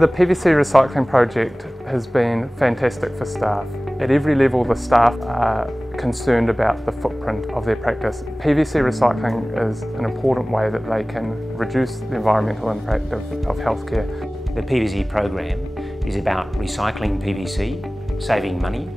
The PVC recycling project has been fantastic for staff. At every level the staff are concerned about the footprint of their practice. PVC recycling is an important way that they can reduce the environmental impact of, of healthcare. The PVC program is about recycling PVC, saving money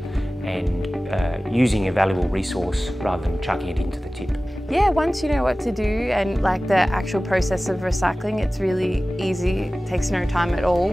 and uh, using a valuable resource rather than chucking it into the tip. Yeah, once you know what to do and like the actual process of recycling, it's really easy, it takes no time at all.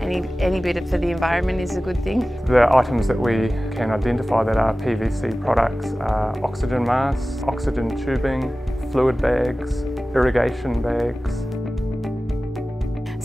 Any, any bit for the environment is a good thing. The items that we can identify that are PVC products are oxygen masks, oxygen tubing, fluid bags, irrigation bags.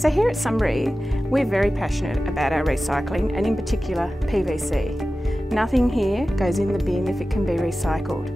So here at Sunbury, we're very passionate about our recycling and in particular PVC. Nothing here goes in the bin if it can be recycled.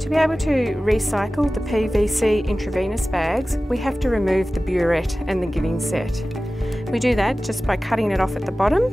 To be able to recycle the PVC intravenous bags, we have to remove the burette and the giving set. We do that just by cutting it off at the bottom.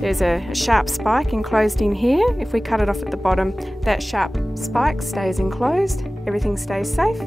There's a sharp spike enclosed in here. If we cut it off at the bottom, that sharp spike stays enclosed, everything stays safe.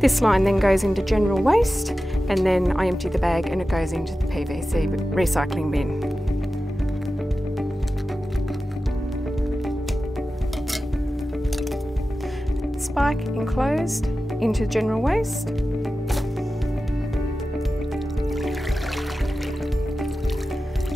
This line then goes into general waste and then I empty the bag and it goes into the PVC recycling bin. spike enclosed into general waste.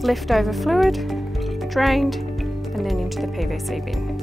Leftover fluid, drained and then into the PVC bin.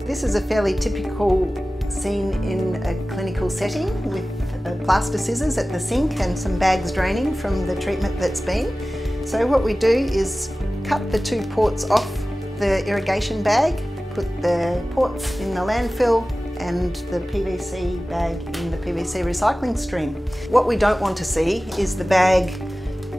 This is a fairly typical scene in a clinical setting with uh, plaster scissors at the sink and some bags draining from the treatment that's been. So what we do is cut the two ports off the irrigation bag put the ports in the landfill and the PVC bag in the PVC recycling stream. What we don't want to see is the bag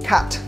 cut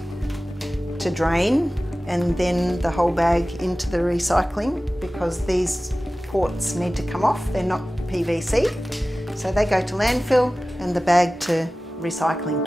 to drain and then the whole bag into the recycling because these ports need to come off, they're not PVC. So they go to landfill and the bag to recycling.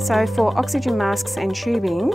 So for oxygen masks and tubing,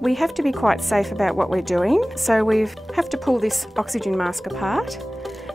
we have to be quite safe about what we're doing, so we have to pull this oxygen mask apart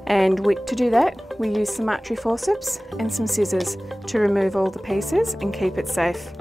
and we, to do that we use some artery forceps and some scissors to remove all the pieces and keep it safe.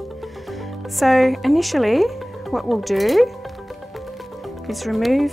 So initially what we'll do is remove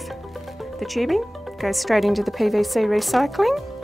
the tubing, goes straight into the PVC recycling.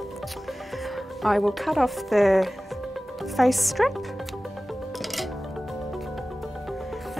I will cut off the face strap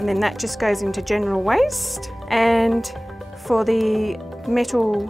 and then that just goes into general waste. And for the metal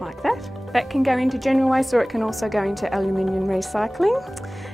like that. That can go into general waste or it can also go into aluminium recycling.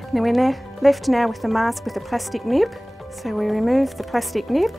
And then we're left now with the mask with a plastic nib. So we remove the plastic nib.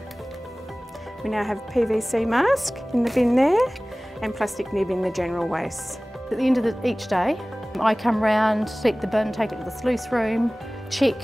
We now have PVC mask in the bin there and plastic nib in the general waste. At the end of the, each day, I come round, take the bin, take it to the sluice room, check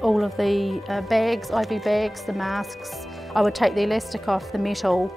all of the uh, bags, IV bags, the masks. I would take the elastic off the metal,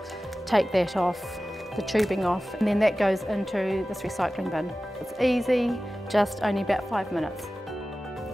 take that off, the tubing off, and then that goes into this recycling bin. It's easy, just only about five minutes.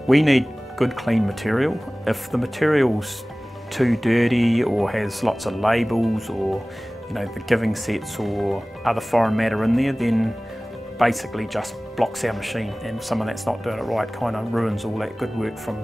We need good clean material. If the material's too dirty or has lots of labels or you know the giving sets or other foreign matter in there then basically just blocks our machine and someone that's not doing it right kind of ruins all that good work from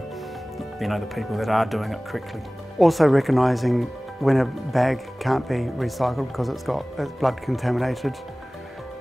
you know the people that are doing it correctly. Also recognising when a bag can't be recycled because it's got it's blood contaminated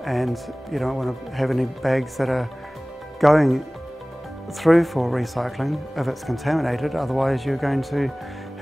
and you don't want to have any bags that are going through for recycling if it's contaminated otherwise you're going to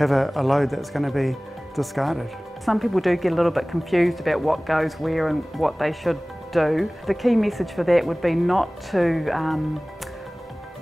have a, a load that's going to be discarded. Some people do get a little bit confused about what goes where and what they should do. The key message for that would be not to um,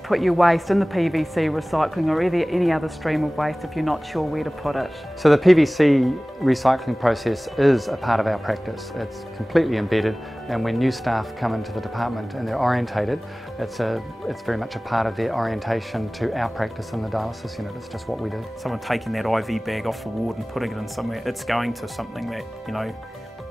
put your waste in the PVC recycling or any other stream of waste if you're not sure where to put it. So the PVC recycling process is a part of our practice. It's completely embedded and when new staff come into the department and they're orientated, it's, a, it's very much a part of their orientation to our practice in the dialysis unit. It's just what we do. Someone taking that IV bag off the ward and putting it in somewhere, it's going to something that, you know,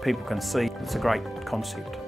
people can see. It's a great concept.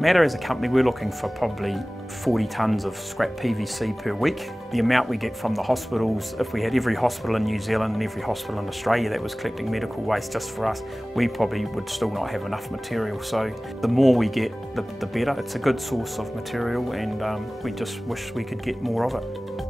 Matta as a company, we're looking for probably 40 tonnes of scrap PVC per week. The amount we get from the hospitals, if we had every hospital in New Zealand and every hospital in Australia that was collecting medical waste just for us, we probably would still not have enough material. So the more we get, the, the better. It's a good source of material and um, we just wish we could get more of it.